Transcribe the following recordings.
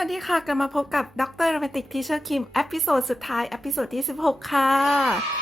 สวัสดีค่ะ กลับมาพบกับดรโรแมนติกทีเชอร์คิมเอพิโซดสุดท้ายเอพิโซดที่ 16 ค่ะ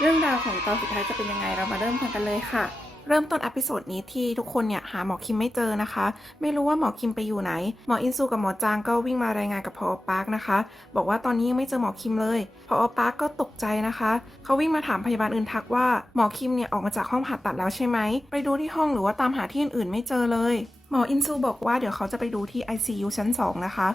เรื่องราวของตอนสุดท้ายจะเป็นยังไงเรามาเริ่มกันกันเลยค่ะ เริ่มต้นอพิโซดนี้ที่ทุกคนเนี่ย หาหมอคิมไม่เจอนะคะ ไม่รู้ว่าหมอคิมไปอยู่ไหน หมออินซูกับหมอจางก็วิ่งมารายงานกับพอปาร์คนะคะ บอกว่าตอนนี้ยังไม่เจอหมอคิมเลย พอปาร์คก็ตกใจนะคะ เขาวิ่งมาถามพยาบาลอื่นทักว่าหมอคิมเนี่ยออกมาจากห้องผ่าตัดแล้วใช่ไหมไปดูที่ห้องหรือว่าตามหาที่อื่นๆไม่เจอเลยห มออินซูบอกว่าเดี๋ยวเขาจะไปดูที่ ICU ชั้น 2 นะคะ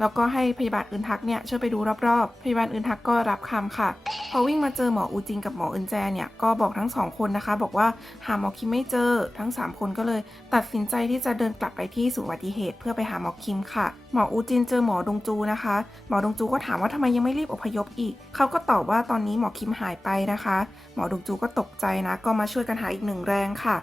แล้วก็ให้พยาบาลอื่นทักเนี่ยช่วยไปดูรอบๆ พยาบาลอื่นทักก็รับคำค่ะ พอวิ่งมาเจอหมออูจิงกับหมออึนแจเนี่ยก็บอกทั้งสองคนนะคะ บอกว่าหาหมอคิมไม่เจอ ทั้ง 3 คนก็เลย ตัดสินใจที่จะเดินกลับไปที่ศูนย์อุบัติเหตุ เพื่อไปหาหมอคิมค่ะ หมออูจินเจอหมอดงจูนะคะ หมอดงจูก็ถามว่าทำไมยังไม่รีบอพยพอีก เขาก็ตอบว่าตอนนี้หมอคิมหายไปนะคะ หมอดงจูก็ตกใจนะ ก็มาช่วยกันหาอีกหนึ่งแรงค่ะ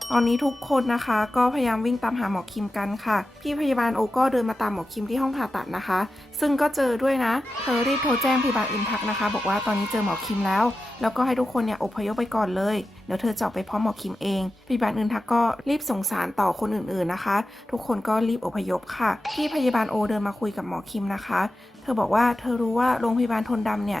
ตอนนี้ทุกคนนะคะ ก็พยายามวิ่งตามหาหมอคิมกันค่ะ พี่พยาบาลโอก็เดินมาตามหมอคิมที่ห้องผ่าตัดนะคะ ซึ่งก็เจอด้วยนะ เธอรีบโทรแจ้งพยาบาลอินทักนะคะ บอกว่าตอนนี้เจอหมอคิมแล้ว แล้วก็ให้ทุกคนเนี่ยอพยพไปก่อนเลย เดี๋ยวเธอจะไปพร้อมหมอคิมเอง พยาบาลอินทักก็รีบส่งสารต่อคนอื่นๆนะคะ ทุกคนก็รีบอพยพค่ะ พี่พยาบาลโอเดินมาคุยกับหมอคิมนะคะ เธอบอกว่าเธอรู้ว่าโรงพยาบาลทนดำเนี่ย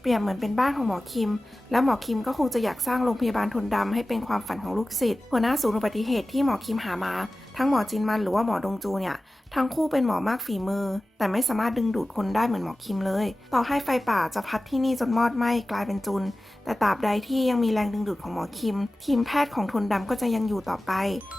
เปรียบเหมือนเป็นบ้านของหมอคิม และหมอคิมก็คงจะอยากสร้างโรงพยาบาลทนดำให้เป็นความฝันของลูกศิษย์หัวหน้าศูนย์อุบัติเหตุที่หมอคิมหามา ทั้งหมอจินมันหรือว่าหมอดงจูเนี่ย ทั้งคู่เป็นหมอมากฝีมือ แต่ไม่สามารถดึงดูดคนได้เหมือนหมอคิมเลย ต่อให้ไฟป่าจะพัดที่นี่จนมอดไหม้กลายเป็นจุน แต่ตราบใดที่ยังมีแรงดึงดูดของหมอคิม ทีมแพทย์ของทนดำก็จะยังอยู่ต่อไป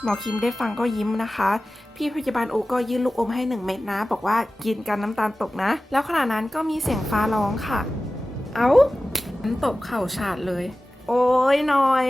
หมอคิมได้ฟังก็ยิ้มนะคะ พี่พยาบาลโอก็ยื่นลูกอมให้หนึ่งเม็ดนะ บอกว่ากินกันน้ำตาลตกนะ แล้วขณะนั้นก็มีเสียงฟ้าร้องค่ะ เอาฉันตบเข่าฉาดเลย โอ้ยหน่อย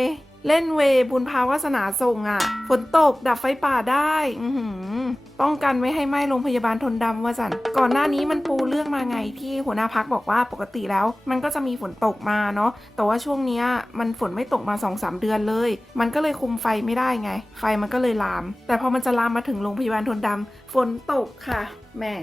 เล่นเวบุญพาวาสนาส่งอะ่ะ ฝนตกดับไฟป่าได้ อือหือป้องกันไม่ให้ไหม้โรงพยาบาลทนดำว่าสันก่อนหน้านี้มันปูเรื่องมาไงที่หัวหน้าพักบอกว่าปกติแล้ว มันก็จะมีฝนตกมาเนาะแต่ว่าช่วงนี้มันฝนไม่ตกมา2อสเดือนเลย มันก็เลยคุมไฟไม่ได้ไง ไฟมันก็เลยลาม แต่พอมันจะลามมาถึงโรงพยาบาลทนดำฝนตกค่ะ แม่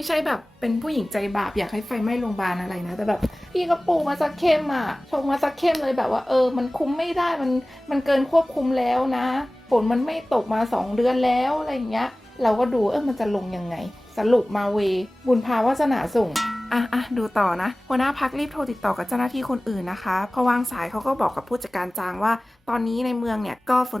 ไม่ใช่แบบเป็นผู้หญิงใจบาปอยากให้ไฟไหม้โรงพยาบาลอะไรนะ แต่แบบพี่ก็ปูมาสักเข้มอะชงมาสักเข้มเลยแบบว่าเออ มันคุมไม่ได้มันมันเกินควบคุมแล้วนะฝนมันไม่ตกมาสองเดือนแล้วอะไรอย่างเงี้ย เราก็ดูเออมันจะลงยังไง สรุปมาเว บุญพาวาสนาส่ง อะอะดูต่อนะ หัวหน้าพักรีบโทรติดต่อกับเจ้าหน้าที่คนอื่นนะคะ พอวางสายเขาก็บอกกับผู้จัดการจางว่า ตอนนี้ในเมืองเนี่ยก็ฝน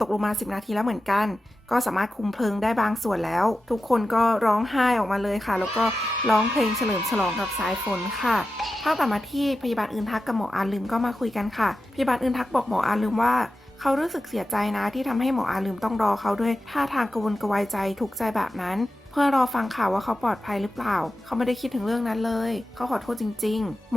ตกลงมา 10 นาทีแล้วเหมือนกัน ก็สามารถคุมเพลิงได้บางส่วนแล้ว ทุกคนก็ร้องไห้ออกมาเลยค่ะ แล้วก็ร้องเพลงเฉลิมฉลองกับสายฝนค่ะภาพต่อมาที่พยาบาลอื่นทักกับหมออาลืมก็มาคุยกันค่ะ พยาบาลอื่นทักบอกหมออาลืมว่าเขารู้สึกเสียใจนะที่ทำให้หมออาลืมต้องรอเขาด้วยท่าทางกระวนกระวายใจทุกใจแบบนั้น เพื่อรอฟังข่าวว่าเขาปลอดภัยหรือเปล่า เขาไม่ได้คิดถึงเรื่องนั้นเลย เขาขอโทษจริง ๆ หม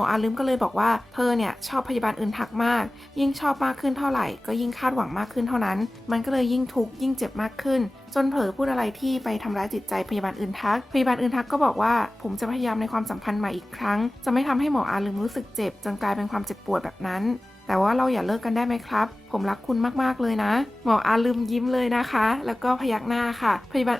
ออาลืมก็เลยบอกว่าเธอเนี่ยชอบพยาบาลอื่นทักมาก ยิ่งชอบมากขึ้นเท่าไหร่ ก็ยิ่งคาดหวังมากขึ้นเท่านั้น มันก็เลยยิ่งทุกข์ยิ่งเจ็บมากขึ้น จนเผลอพูดอะไรที่ไปทำร้ายจิตใจพยาบาลอื่นทัก พยาบาลอื่นทักก็บอกว่าผมจะพยายามในความสัมพันธ์ใหม่อีกครั้ง จะไม่ทำให้หมออาลืมรู้สึกเจ็บจนกลายเป็นความเจ็บปวดแบบนั้น แต่ว่าเราอย่าเลิกกันได้ไหมครับ ผมรักคุณมากๆเลยนะ หมออาลืมยิ้มเลยนะคะ แล้วก็พยักหน้าค่ะ พยาบาล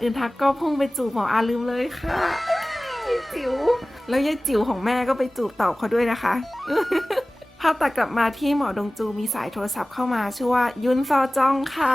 อื่นทักก็พุ่งไปจูบหมออาลืมเลยค่ะยายจิ๋วแล้วยายจิ๋วของแม่ก็ไปจูบตอบเขาด้วยนะคะ ภาพตัดกลับมาที่หมอดงจูมีสายโทรศัพท์เข้ามาชื่อว่ายุนซอจองค่ะ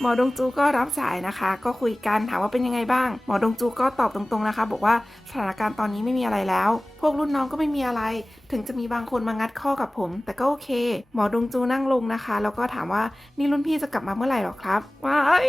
หมอดงจูก็รับสายนะคะ ก็คุยกันถามว่าเป็นยังไงบ้าง หมอดงจูก็ตอบตรงๆนะคะ บอกว่าสถานการณ์ตอนนี้ไม่มีอะไรแล้ว พวกรุ่นน้องก็ไม่มีอะไร ถึงจะมีบางคนมางัดข้อกับผม แต่ก็โอเค หมอดงจูนั่งลงนะคะ แล้วก็ถามว่านี่รุ่นพี่จะกลับมาเมื่อไหร่หรอครับว้าย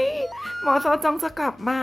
หมอซอจองจะกลับมา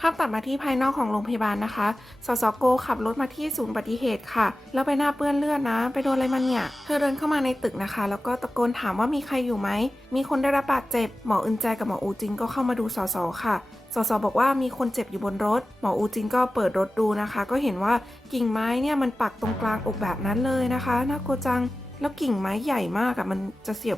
ภาพตัดมาที่ภายนอกของโรงพยาบาลนะคะ สสโกขับรถมาที่ศูนย์อุบัติเหตุค่ะ แล้วไปหน้าเปื้อนเลือดนะ ไปโดนอะไรมาเนี่ย เธอเดินเข้ามาในตึกนะคะ แล้วก็ตะโกนถามว่ามีใครอยู่ไหม มีคนได้รับบาดเจ็บ หมออึนใจกับหมออูจินก็เข้ามาดูสสค่ะ สสบอกว่ามีคนเจ็บอยู่บนรถ หมออูจินก็เปิดรถดูนะคะ ก็เห็นว่ากิ่งไม้เนี่ยมันปักตรงกลางอกแบบนั้นเลยนะคะ น่ากลัวจัง แล้วกิ่งไม้ใหญ่มากอะมันจะเสียบ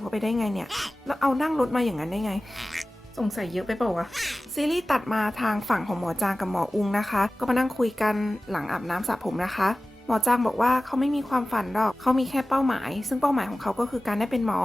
เข้าไปได้ไงเนี่ย แล้วเอานั่งรถมาอย่างนั้นได้ไง สงสัยเยอะไปเปล่าวะ ซีรีส์ตัดมาทางฝั่งของหมอจางกับหมออุงนะคะ ก็มานั่งคุยกันหลังอาบน้ำสระผมนะคะ หมอจางบอกว่าเขาไม่มีความฝันหรอกเขามีแค่เป้าหมาย ซึ่งเป้าหมายของเขาก็คือการได้เป็นหมอ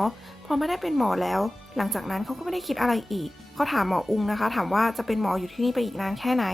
พอไม่ได้เป็นหมอแล้ว หลังจากนั้นเขาก็ไม่ได้คิดอะไรอีกเขาถามหมออุงนะคะ ถามว่าจะเป็นหมออยู่ที่นี่ไปอีกนานแค่ไหน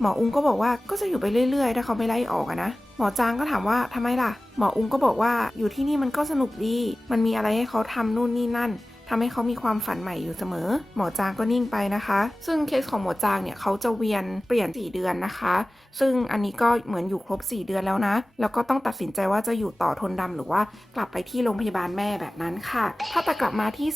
หมออุงก็บอกว่าก็จะอยู่ไปเรื่อยๆถ้าเขาไม่ไล่ออกนะหมอจางก็ถามว่าทำไมล่ะ หมออุงก็บอกว่าอยู่ที่นี่มันก็สนุกดี มันมีอะไรให้เขาทำนู่นนี่นั่น ทำให้เขามีความฝันใหม่อยู่เสมอ หมอจางก็นิ่งไปนะคะ ซึ่งเคสของหมอจางเนี่ยเขาจะเวียนเปลี่ยน 4 เดือนนะคะ ซึ่งอันนี้ก็เหมือนอยู่ครบ 4 เดือนแล้วนะ แล้วก็ต้องตัดสินใจว่าจะอยู่ต่อทนดำหรือว่ากลับไปที่โรงพยาบาลแม่แบบนั้นค่ะ ถ้าแต่กลับมาที่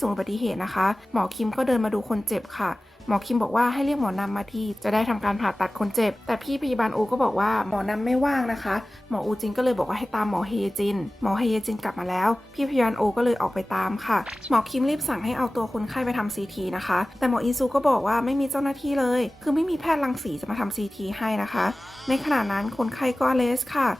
ศูนย์อุบัติเหตุนะคะ หมอคิมก็เดินมาดูคนเจ็บค่ะ หมอคิมบอกว่าให้เรียกหมอนำมาที่จะได้ทำการผ่าตัดคนเจ็บ แต่พี่พยาบาลโอก็บอกว่าหมอนำไม่ว่างนะคะ หมออูจินก็เลยบอกว่าให้ตามหมอเฮยจิน หมอเฮยจินกลับมาแล้ว พี่พยาบาลโอก็เลยออกไปตามค่ะ หมอคิมรีบสั่งให้เอาตัวคนไข้ไปทำซีทีนะคะ แต่หมออินซูก็บอกว่าไม่มีเจ้าหน้าที่เลย คือไม่มีแพทย์รังสีจะมาทำซีทีให้นะคะ ในขณะนั้นคนไข้ก็เลสค่ะ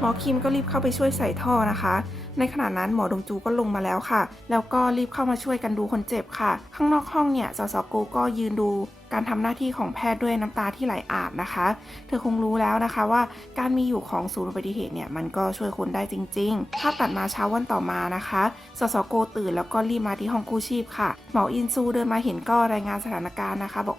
หมอคิมก็รีบเข้าไปช่วยใส่ท่อนะคะ ในขณะนั้นหมอดงจูก็ลงมาแล้วค่ะ แล้วก็รีบเข้ามาช่วยกันดูคนเจ็บค่ะ ข้างนอกห้องเนี่ยสสโกก็ยืนดูการทำหน้าที่ของแพทย์ด้วยน้ำตาที่ไหลอาบนะคะ เธอคงรู้แล้วนะคะว่าการมีอยู่ของศูนย์อุบัติเหตุเนี่ยมันก็ช่วยคนได้จริงๆ ภาพตัดมาเช้าวันต่อมานะคะ สสโกตื่นแล้วก็รีบมาที่ห้องกู้ชีพค่ะ หมออินซูเดินมาเห็นก็รายงานสถานการณ์นะคะ บอก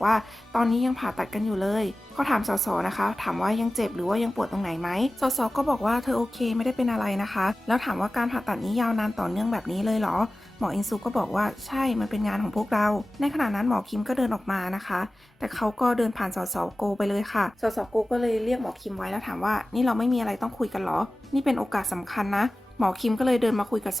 ว่าตอนนี้ยังผ่าตัดกันอยู่เลย ก็ถามสสนะคะ ถามว่ายังเจ็บหรือว่ายังปวดตรงไหนไหมสสก็บอกว่าเธอโอเคไม่ได้เป็นอะไรนะคะ แล้วถามว่าการผ่าตัดนี้ยาวนานต่อเนื่องแบบนี้เลยเหรอหมออินซูก็บอกว่าใช่มันเป็นงานของพวกเรา ในขณะนั้นหมอคิมก็เดินออกมานะคะ แต่เขาก็เดินผ่านสสโกไปเลยค่ะสสโกก็เลยเรียกหมอคิมไว้แล้วถามว่านี่เราไม่มีอะไรต้องคุยกันหรอ นี่เป็นโอกาสสำคัญนะ หมอคิมก็เลยเดินมาคุยกับส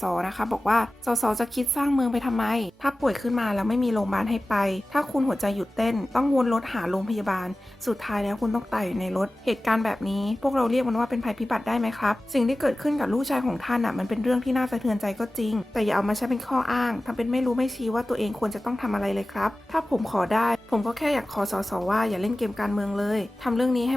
สนะคะ บอกว่าสสจะคิดสร้างเมืองไปทำไม ถ้าป่วยขึ้นมาแล้วไม่มีโรงพยาบาลให้ไป ถ้าคุณหัวใจหยุดเต้น ต้องวนรถหาโรงพยาบาล สุดท้ายแล้วคุณต้องตายอยู่ในรถ เหตุการณ์แบบนี้ พวกเราเรียกมันว่าเป็นภัยพิบัติได้ไหมครับ สิ่งที่เกิดขึ้นกับลูกชายของท่านอะมันเป็นเรื่องที่น่าสะเทือนใจก็จริง แต่อย่าเอามาใช้เป็นข้ออ้างทำเป็นไม่รู้ไม่ชี้ว่าตัวเองควรจะต้องทำอะไรเลยครับ ถ้าผมขอได้ ผมก็แค่อยากขอสสว่าอย่าเล่นเกมการเมืองเลยทำเรื่องนี้ให้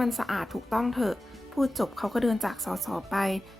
มันสะอาดถูกต้องเถอะ พูดจบเขาก็เดินจากสสไป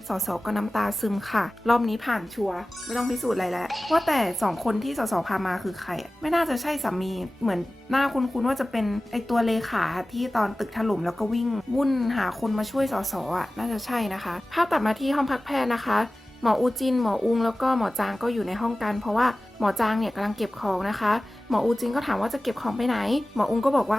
สสก็น้ำตาซึมค่ะ รอบนี้ผ่านชัวร์ไม่ต้องพิสูจน์อะไรแล้วว่าแต่สองคนที่สสพามาคือใคร ไม่น่าจะใช่สามีเหมือนหน้าคุ้นๆว่าจะเป็นไอตัวเลขาที่ตอนตึกถล่มแล้วก็วิ่งวุ่นหาคนมาช่วยสสอะน่าจะใช่นะคะ ภาพตัดมาที่ห้องพักแพทย์นะคะหมออูจิน หมออุง แล้วก็หมอจางก็อยู่ในห้องกัน เพราะว่าหมอจางเนี่ยกำลังเก็บของนะคะ หมออูจินก็ถามว่าจะเก็บของไปไหน หมออุงก็บอกว่า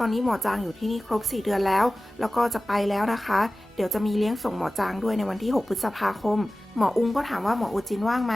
ตอนนี้หมอจางอยู่ที่นี่ครบ 4 เดือนแล้ว แล้วก็จะไปแล้วนะคะ เดี๋ยวจะมีเลี้ยงส่งหมอจางด้วยในวันที่ 6 พฤษภาคม หมออุงก็ถามว่าหมออูจินว่างไหม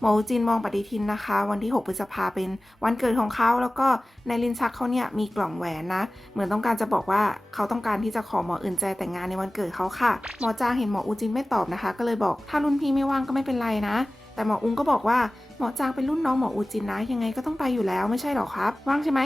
หมออูจินมองปฏิทินนะคะ วันที่ 6 พฤษภาเป็นวันเกิดของเขาแล้วก็ในลินชักเขาเนี่ยมีกล่องแหวนนะ เหมือนต้องการจะบอกว่าเขาต้องการที่จะขอหมออื่นใจแต่งงานในวันเกิดเขาค่ะ หมอจางเห็นหมออูจินไม่ตอบนะคะ ก็เลยบอกถ้ารุ่นพี่ไม่ว่างก็ไม่เป็นไรนะ แต่หมออุงก็บอกว่าหมอจางเป็นรุ่นน้องหมออูจินนะยังไงก็ต้องไปอยู่แล้วไม่ใช่หรอครับ ว่างใช่ไหม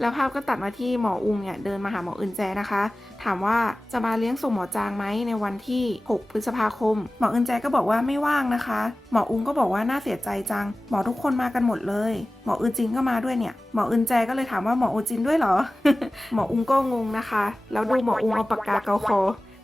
แล้วภาพก็ตัดมาที่หมออุงเนี่ยเดินมาหาหมออื่นแจนะคะ ถามว่าจะมาเลี้ยงส่งหมอจางไหมในวันที่ 6 พฤษภาคม หมออื่นแจก็บอกว่าไม่ว่างนะคะ หมออุงก็บอกว่าน่าเสียใจจัง หมอทุกคนมากันหมดเลย หมออืนจินก็มาด้วยเนี่ย หมออื่นแจก็เลยถามว่าหมออูจินด้วยเหรอ หมออุงก็งงนะคะ แล้วดูหมออุงเอาปากกาเกาคอ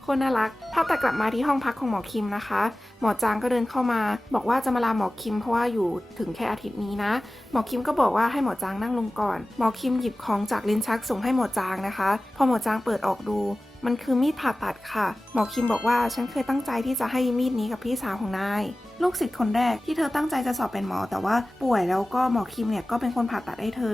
คนน่ารักภาพตัดกลับมาที่ห้องพักของหมอคิมนะคะ หมอจางก็เดินเข้ามา บอกว่าจะมาลาหมอคิมเพราะว่าอยู่ถึงแค่อาทิตย์นี้นะ หมอคิมก็บอกว่าให้หมอจางนั่งลงก่อน หมอคิมหยิบของจากลิ้นชักส่งให้หมอจางนะคะ พอหมอจางเปิดออกดูมันคือมีดผ่าตัดค่ะ หมอคิมบอกว่าฉันเคยตั้งใจที่จะให้มีดนี้กับพี่สาวของนาย ลูกศิษย์คนแรกที่เธอตั้งใจจะสอบเป็นหมอ แต่ว่าป่วยแล้วก็หมอคิมเนี่ยก็เป็นคนผ่าตัดให้เธอ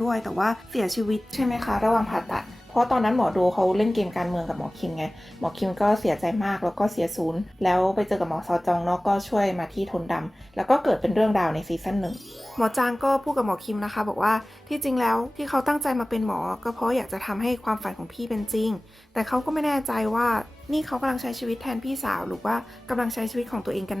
ด้วย แต่ว่าเสียชีวิตใช่ไหมคะ ระหว่างผ่าตัด ราะตอนนั้นหมอดูเขาเล่นเกมการเมืองกับหมอคิมไง หมอคิมก็เสียใจมากแล้วก็เสียศูนย์ แล้วไปเจอกับหมอซอจองเนาะก็ช่วยมาที่ทนดำแล้วก็เกิดเป็นเรื่องราวในซีซั่นหนึ่ง หมอจางก็พูดกับหมอคิมนะคะ บอกว่าที่จริงแล้วที่เขาตั้งใจมาเป็นหมอ ก็เพราะอยากจะทำให้ความฝันของพี่เป็นจริง แต่เขาก็ไม่แน่ใจว่านี่เขากำลังใช้ชีวิตแทนพี่สาวหรือว่ากำลังใช้ชีวิตของตัวเองกัน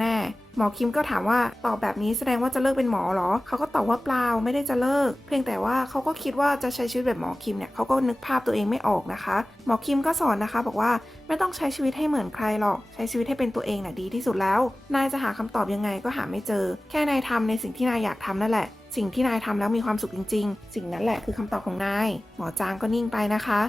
แน่ หมอคิมก็ถามว่าตอบแบบนี้แสดงว่าจะเลิกเป็นหมอเหรอ เขาก็ตอบว่าเปล่าไม่ได้จะเลิก เพียงแต่ว่าเขาก็คิดว่าจะใช้ชีวิตแบบหมอคิมเนี่ยเขาก็นึกภาพตัวเองไม่ออกนะคะ มอคิมก็สอนนะคะ บอกว่าไม่ต้องใช้ชีวิตให้เหมือนใครหรอก ใช้ชีวิตให้เป็นตัวเองน่ะดีที่สุดแล้ว นายจะหาคำตอบยังไงก็หาไม่เจอ แค่นายทำในสิ่งที่นายอยากทำนั่นแหละ สิ่งที่นายทำแล้วมีความสุขจริง ๆ สิ่งนั้นแหละคือคำตอบของนาย หมอจางก็นิ่งไปนะคะ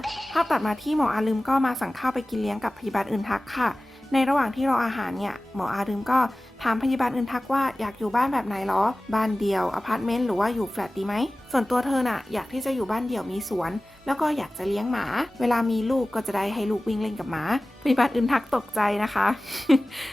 ภาพตัดมาที่หมออาลืมก็มาสั่งข้าวไปกินเลี้ยงกับพยาบาลอื่นทักค่ะ ในระหว่างที่รออาหารเนี่ยหมออารึมก็ถามพยาบาลอื่นทักว่าอยากอยู่บ้านแบบไหนหรอ บ้านเดียวอพาร์ตเมนต์หรือว่าอยู่แฟลตดีไหมส่วนตัวเธอน่ะอยากที่จะอยู่บ้านเดี่ยวมีสวน แล้วก็อยากจะเลี้ยงหมา เวลามีลูกก็จะได้ให้ลูกวิ่งเล่นกับหมาพยาบาลอื่นทักตกใจนะคะ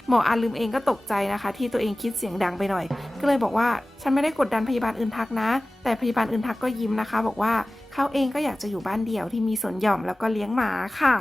หมออาลืมเองก็ตกใจนะคะ ที่ตัวเองคิดเสียงดังไปหน่อย ก็เลยบอกว่าฉันไม่ได้กดดันพยาบาลอื่นทักนะ แต่พยาบาลอื่นทักก็ยิ้มนะคะ บอกว่าเขาเองก็อยากจะอยู่บ้านเดี่ยวที่มีสวนหย่อมแล้วก็เลี้ยงหมาค่ะ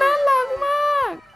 น่ารักมาก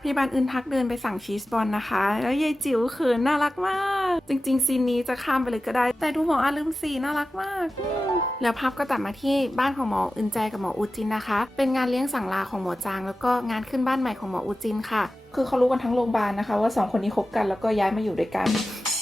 พยาบาลอื่นทักเดินไปสั่งชีสบอลนะคะ แล้วยายจิ๋วเขินน่ารักมาก จริง ๆ ซีนนี้จะข้ามไปเลยก็ได้ แต่ดูหมออาลืมสีน่ารักมากมแล้วภาพก็ตัดมาที่บ้านของหมออึนแจกับหมออูจินนะคะ เป็นงานเลี้ยงสั่งลาของหมอจาง แล้วก็งานขึ้นบ้านใหม่ของหมออูจินค่ะ คือเขารู้กันทั้งโรงพยาบาลนะคะ ว่าสองคนนี้คบกันแล้วก็ย้ายมาอยู่ด้วยกัน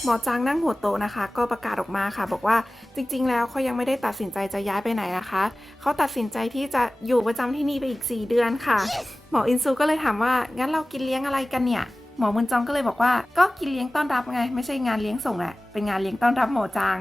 หมอจางนั่งหัวโตนะคะ ก็ประกาศออกมาค่ะ บอกว่าจริง ๆ แล้วเขายังไม่ได้ตัดสินใจจะย้ายไปไหนนะคะ เขาตัดสินใจที่จะอยู่ประจำที่นี่ไปอีก 4 เดือนค่ะ หมออินซูก็เลยถามว่างั้นเรากินเลี้ยงอะไรกันเนี่ยหมอมุนจองก็เลยบอกว่าก็กินเลี้ยงต้อนรับไง ไม่ใช่งานเลี้ยงส่งแหละเป็นงานเลี้ยงต้อนรับหมอจาง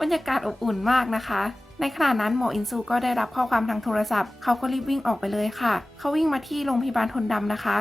บรรยากาศอบอุ่นมากนะคะ ในขณะนั้นหมออินซูก็ได้รับข้อความทางโทรศัพท์เขาก็รีบวิ่งออกไปเลยค่ะเขาวิ่งมาที่โรงพยาบาลทนดำนะคะ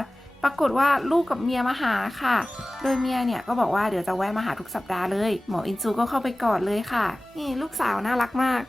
รากฏว่าลูกกับเมียมาหาค่ะ โดยเมียเนี่ยก็บอกว่าเดี๋ยวจะแวะมาหาทุกสัปดาห์เลย หมออินซูก็เข้าไปกอดเลยค่ะ นี่ลูกสาวน่ารักมาก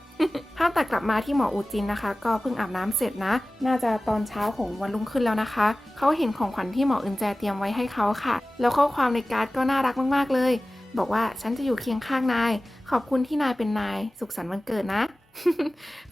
ภาพตัดกลับมาที่หมออูจินนะคะ ก็เพิ่งอาบน้ำเสร็จนะ น่าจะตอนเช้าของวันรุ่งขึ้นแล้วนะคะ เขาเห็นของขวัญที่หมออึนแจเตรียมไว้ให้เขาค่ะ แล้วข้อความในการ์ดก็น่ารักมากๆเลย บอกว่าฉันจะอยู่เคียงข้างนาย ขอบคุณที่นายเป็นนาย สุขสันต์วันเกิดนะ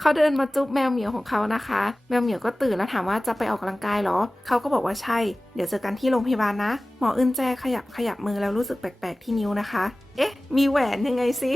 เขาเดินมาจุ๊บแมวเหมียวของเขานะคะ แมวเหมียวก็ตื่นแล้วถามว่าจะไปออกกำลังกายเหรอ เขาก็บอกว่าใช่ เดี๋ยวเจอกันที่โรงพยาบาลนะ หมออึนแจขยับขยับมือแล้วรู้สึกแปลกๆที่นิ้วนะคะ เอ๊ะ มีแหวนยังไงสิ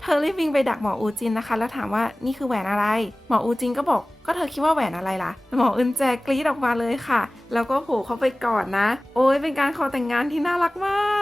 เธอรีบวิ่งไปดักหมออูจินนะคะ แล้วถามว่านี่คือแหวนอะไร หมออูจินก็บอกก็เธอคิดว่าแหวนอะไรล่ะ หมออึนแจกรี๊ดออกมาเลยค่ะ แล้วก็โผล่เข้าไปก่อนนะ โอ้ยเป็นการขอแต่งงานที่น่ารักมาก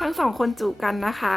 ทั้งสองคนจูบกันนะคะ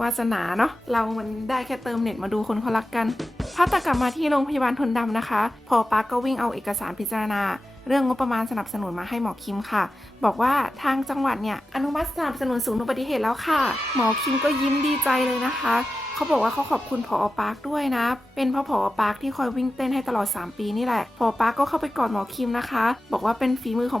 วาสนาเนาะเรามันได้แค่เติมเน็ตมาดูคนเขารักกันพตัดกลับมาที่โรงพยาบาลทนดำนะคะ พอปาร์คก็วิ่งเอาเอกสารพิจารณา เรื่องงบประมาณสนับสนุนมาให้หมอคิมค่ะ บอกว่าทางจังหวัดเนี่ยอนุมัติสนับสนุนศูนย์อุบัติเหตุแล้วค่ะ หมอคิมก็ยิ้มดีใจเลยนะคะเขาบอกว่าเขาขอบคุณผอปาร์คด้วยนะ เป็นเพราะผอปาร์คที่คอยวิ่งเต้นให้ตลอด 3 ปีนี่แหละ ผอปาร์คก็เข้าไปกอดหมอคิมนะคะ บอกว่าเป็นฝีมือของ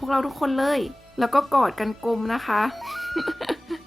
พวกเราทุกคนเลย แล้วก็กอดกันกลมนะคะ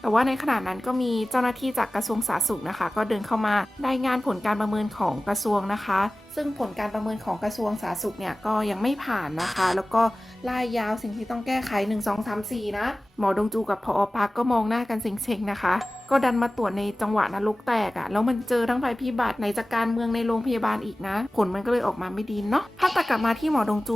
แต่ว่าในขณะนั้นก็มีเจ้าหน้าที่จากกระทรวงสาธารณสุขนะคะ ก็เดินเข้ามารายงานผลการประเมินของกระทรวงนะคะ ซึ่งผลการประเมินของกระทรวงสาธารณสุขเนี่ยก็ยังไม่ผ่านนะคะ แล้วก็ล่ายยาวสิ่งที่ต้องแก้ไข 1 2 3 4 นะ หมอดงจูกับพอปาร์คก็มองหน้ากันเซ็งๆนะคะ ก็ดันมาตรวจในจังหวะนรกแตกอะ่ะ แล้วมันเจอทั้งภัยพิบัติในจากการเมืองในโรงพยาบาลอีกนะ ผลมันก็เลยออกมาไม่ดีเนาะภาพตัดกลับมาที่หมอดงจู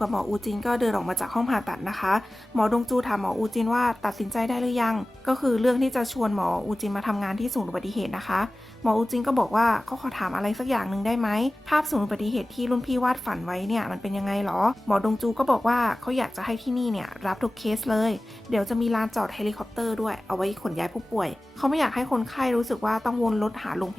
กับหมออูจินก็เดินออกมาจากห้องผ่าตัดนะคะ หมอดงจูถามหมออูจินว่าตัดสินใจได้หรือยัง ก็คือเรื่องที่จะชวนหมออูจินมาทำงานที่ศูนย์อุบัติเหตุนะคะ หมออูจินก็บอกว่าเขาขอถามอะไรสักอย่างหนึ่งได้ไหมภาพศูนย์อุบัติเหตุที่รุ่นพี่วาดฝันไว้เนี่ยมันเป็นยังไงหรอ หมอดงจูก็บอกว่าเขาอยากจะให้ที่นี่เนี่ยรับทุกเคสเลย เดี๋ยวจะมีลานจอดเฮลิคอปเตอร์ด้วยเอาไว้ขนย้ายผู้ป่วย เขาไม่อยากให้คนไข้รู้สึกว่าต้องวนรถหาโรงพ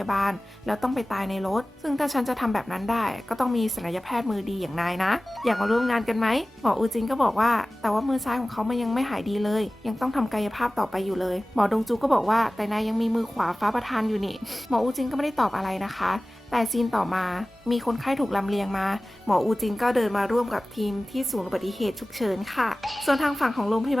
ยาบาล แล้วต้องไปตายในรถ ซึ่งถ้าฉันจะทำแบบนั้นได้ ก็ต้องมีศัลยแพทย์มือดีอย่างนายนะ อยากมาร่วมงานกันไหมหมออูจินก็บอกว่า แต่ว่ามือซ้ายของเขามันยังไม่หายดีเลย ยังต้องทำกายภาพต่อไปอยู่เลย หมอดงจูก็บอกว่าแต่นายยังมีมือขวาฟ้าประทานอยู่นี่หมออูจินก็ไม่ได้ตอบอะไรนะคะ แต่ซีนต่อมา มีคนไข้ถูกลำเลียงมา หมออูจินก็เดินมาร่วมกับทีมที่ศูนย์อุบัติเหตุฉุกเฉินค่ะ ส่วนทางฝั่งของโรงพยา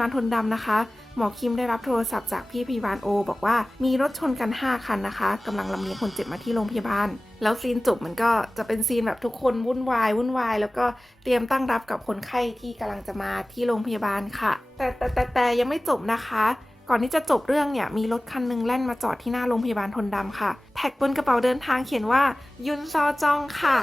บาลทนดำนะคะ หมอคิมได้รับโทรศัพท์จากพี่พยาบาลโอ บอกว่ามีรถชนกัน 5 คันนะคะกำลังลำเลียงคนเจ็บมาที่โรงพยาบาล แล้วซีนจบมันก็จะเป็นซีนแบบทุกคนวุ่นวายวุ่นวาย แล้วก็เตรียมตั้งรับกับคนไข้ที่กำลังจะมาที่โรงพยาบาลค่ะ แต่แต่แต่แต่ยังไม่จบนะคะ ก่อนที่จะจบเรื่องเนี่ยมีรถคันหนึงแล่นมาจอดที่หน้าโรงพยาบาลทนดำค่ะ แท็กบนกระเป๋าเดินทางเขียนว่ายุนซอจองค่ะ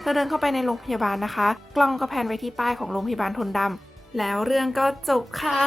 เธอเดินเข้าไปในโรงพยาบาลนะคะ กล้องก็แพนไปที่ป้ายของโรงพยาบาลทนดำแล้วเรื่องก็จบค่ะ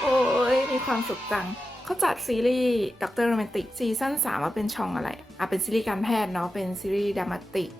โอ้ยมีความสุขจังเขาจัดซีรีส์ด็อกเตอร์โรแมนติกซีซั่น3ว่าเป็นช่องอะไรอะเป็นซีรีส์การแพทย์เนาะเป็นซีรีส์ดรามาติก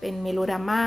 เป็นเมโลดราม่า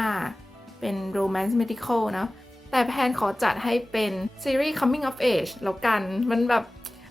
เป็นโรแมนต์เมดิคอลเนาะ แต่แพนขอจัดให้เป็นซีรีส์ coming of age แล้วกัน มันแบบ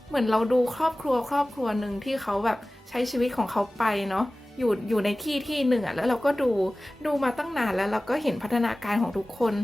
เหมือนเราดูครอบครัวครอบครัวหนึ่งที่เขาแบบใช้ชีวิตของเขาไปเนาะอยู่อยู่ในที่ที่หนึ่งอะแล้วเราก็ดูดูมาตั้งนานแล้วเราก็เห็นพัฒนาการของทุกคน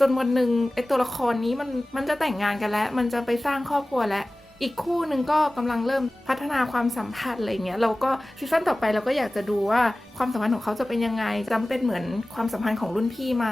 จนวันหนึ่งไอตัวละครนี้มันมันจะแต่งงานกันแล้ว มันจะไปสร้างครอบครัวแล้ว อีกคู่หนึ่งก็กำลังเริ่มพัฒนาความสัมพันธ์อะไรเงี้ยเราก็ซีซั่นต่อไปเราก็อยากจะดูว่าความสัมพันธ์ของเขาจะเป็นยังไงจำเป็นเหมือนความสัมพันธ์ของรุ่นพี่ไหม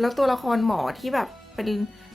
แล้วตัวละครหมอที่แบบเป็น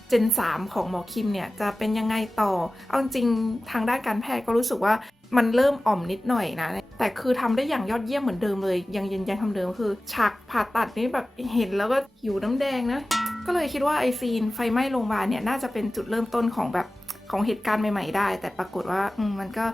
เจน 3 ของหมอคิมเนี่ยจะเป็นยังไงต่อ เอาจริงทางด้านการแพทย์ก็รู้สึกว่ามันเริ่มอ่อมนิดหน่อยนะ แต่คือทำได้อย่างยอดเยี่ยมเหมือนเดิมเลย ยังยืนยันคำเดิมคือฉากผ่าตัดนี่แบบเห็นแล้วก็หิวน้ำแดงนะ ก็เลยคิดว่าไอซีนไฟไหม้โรงพยาบาลเนี่ยน่าจะเป็นจุดเริ่มต้นของแบบ ของเหตุการณ์ใหม่ ๆ ได้ แต่ปรากฏว่าอืมมันก็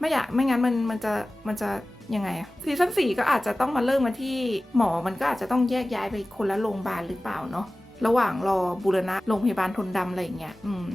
ไม่อยากไม่งั้นมันมันจะมันจะยังไงอะซีซั่นสี่ก็อาจจะต้องมาเริ่มมาที่หมอมันก็อาจจะต้องแยกย้ายไปคนละโรงพยาบาลหรือเปล่าเนาะระหว่างรอบูรณะโรงพยาบาลทนดำอะไรอย่างเงี้ยอืม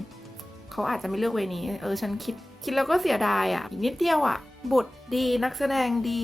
เขาอาจจะไม่เลือกเวนี้ เออฉันคิด คิดแล้วก็เสียดายอะ่ะอีกนิดเดียวอะ่ะบทดีนักแสดงดี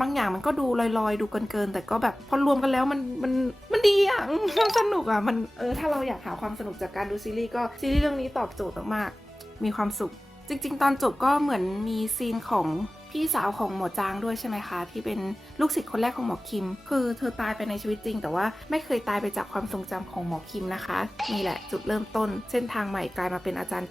บางอย่างมันก็ดูลอยๆ ดูเกินๆแต่ก็แบบพอรวมกันแล้วมันมันมันดีอะมมันสนุกอะมันเออถ้าเราอยากหาความสนุกจากการดูซีรีส์ก็ซีรีส์เรื่องนี้ตอบโจทย์มากๆมีความสุข จริง ๆ ตอนจบก็เหมือนมีซีนของ พี่สาวของหมอจางด้วยใช่ไหมคะ ที่เป็นลูกศิษย์คนแรกของหมอคิม คือเธอตายไปในชีวิตจริง แต่ว่าไม่เคยตายไปจากความทรงจำของหมอคิมนะคะนี่แหละจุดเริ่มต้น เส้นทางใหม่กลายมาเป็นอาจารย์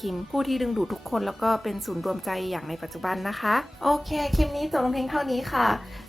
คิม ผู้ที่ดึงดูดทุกคนแล้วก็เป็นศูนย์รวมใจอย่างในปัจจุบันนะคะ โอเคคลิปนี้จบลงเพียงเท่านี้ค่ะ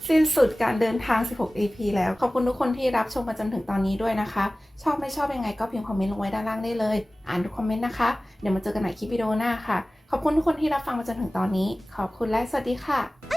สิ้นสุดการเดินทาง 16 EP แล้วขอบคุณทุกคนที่รับชมมาจนถึงตอนนี้ด้วยนะคะ ชอบไม่ชอบยังไงก็พิมพ์คอมเมนต์ลงไว้ด้านล่างได้เลย อ่านทุกคอมเมนต์นะคะเดี๋ยวมาเจอกันใหม่คลิปวิดีโอหน้าค่ะ ขอบคุณทุกคนที่รับฟังมาจนถึงตอนนี้ ขอบคุณและสวัสดีค่ะ